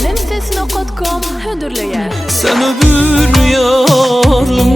Sesno.com Hündürlüğe Sen öbür yarım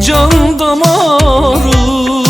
Can damarım.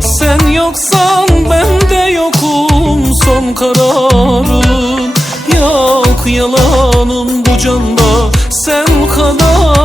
Sen yoksan ben de yokum Son kararım. Yok yalanım bu canda Sen kadarım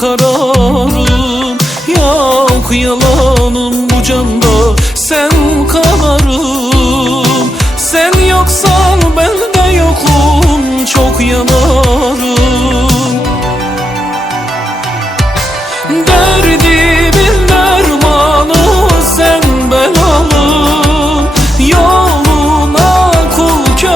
kararım. Yok yalanım bu canda Sen kanarım Sen yoksan ben de yokum Çok yanarım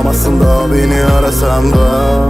Bulamazsın da beni arasan da.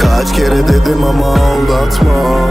Kaç kere dedim ama aldatma.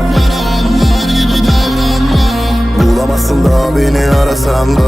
Bulamazsın da beni arasan da.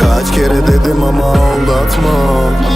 Kaç kere dedim ama aldatma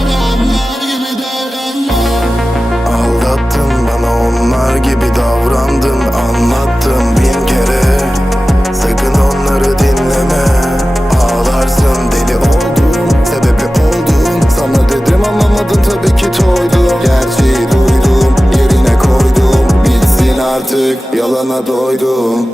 artık Yalana doydum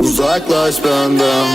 Uzaklaş benden.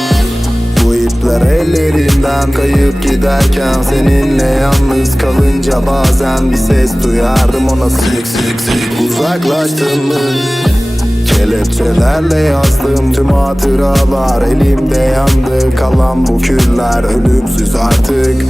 Bu ipler ellerinden kayıp giderken Seninle yalnız kalınca bazen bir ses duyardım ona. Sık sık sık Uzaklaştın mı? Kelepçelerle yazdım tüm hatıralar. Elimde yandı kalan bu küller. Ölümsüz artık.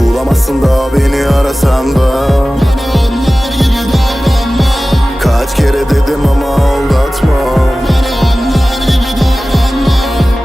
Bulamazsın da beni arasan da Kaç kere dedim ama aldatma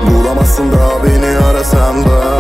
Bulamazsın da beni arasan da.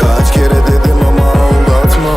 Kaç kere dedim ama aldatma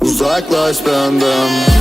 Uzaklaş benden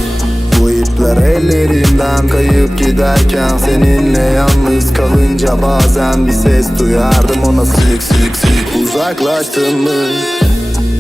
İpler ellerinden kayıp giderken Seninle yalnız kalınca bazen bir ses duyardım ona sık sık sık Uzaklaştın mı?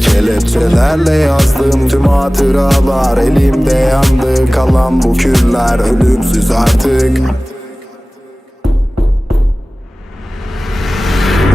Kelepçelerle yazdım tüm hatıralar. Elimde yandı kalan bu küller. Ölümsüz artık.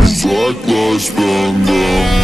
Uzaklaş benden